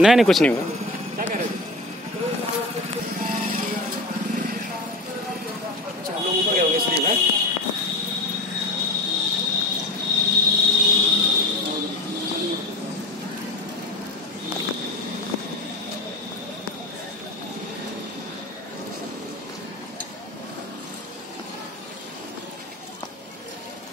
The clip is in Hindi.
नहीं नहीं कुछ नहीं हुआ।